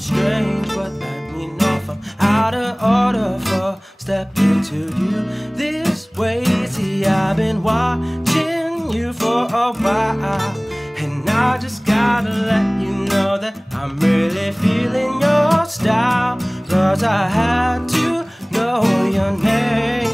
strange, but let me know if I'm out of order for stepping to you this way. See, I've been watching you for a while, and I just gotta let you know that I'm really feeling your style. Cause I had to know your name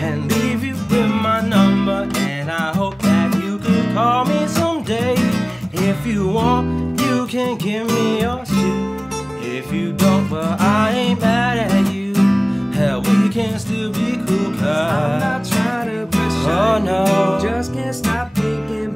and leave you with my number, and I hope that you could call me someday. If you want, you can give me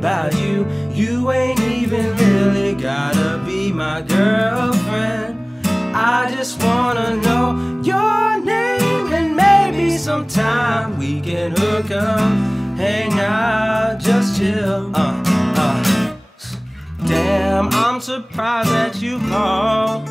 about you. You ain't even really gotta be my girlfriend. I just wanna know your name and maybe sometime we can hook up, hang out, just chill. Uh, uh. Damn, I'm surprised that you called.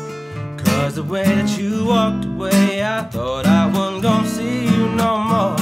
Cause the way that you walked away, I thought I wasn't gonna see you no more.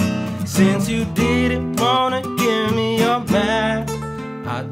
Since you didn't wanna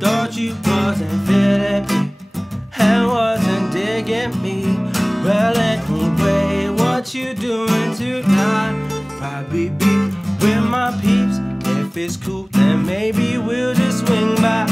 thought you wasn't me and wasn't digging me. Well, anyway, what you doing tonight? Probably be with my peeps. If it's cool, then maybe we'll just swing by.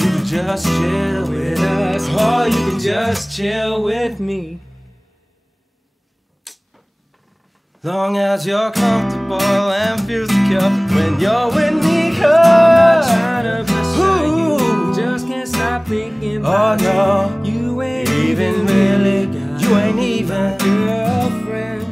You can just chill with us, or you can just chill with me. Long as you're comfortable and feel secure when you're with me, cause thinking Oh no, you. You ain't even really, you ain't even. girlfriend.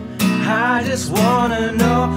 I just wanna know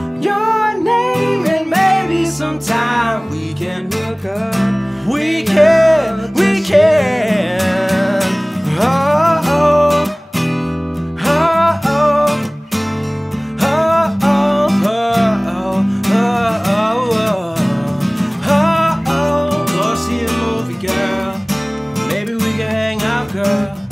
girl.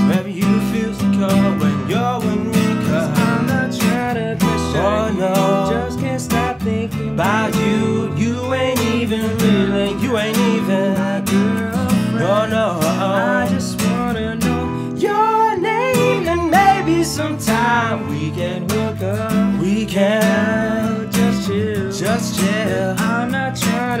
Maybe you feel secure when you're with me, cause I'm not trying to pressure Oh, you. no. Just can't stop thinking about you, you ain't even really, you ain't even. my girlfriend. No, no, I just wanna know your name and maybe sometime we can, hook up. we can Just chill. just chill. I'm not trying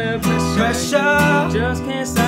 to pressure, Pressure. Just can't stop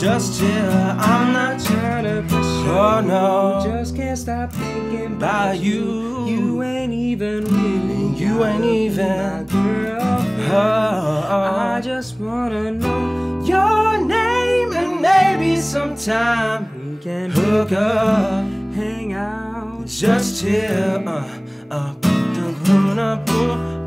just chill. I'm not trying to pressure Oh, no. Just can't stop thinking about you. You ain't even really You ain't even. my girlfriend. Oh, I just wanna know your name and maybe sometime we can hook up. hang out. Just chill. Uh, uh, boom, boom, boom, boom,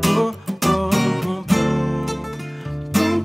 boom, boom, boom,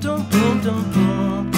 boom, boom, boom, boom,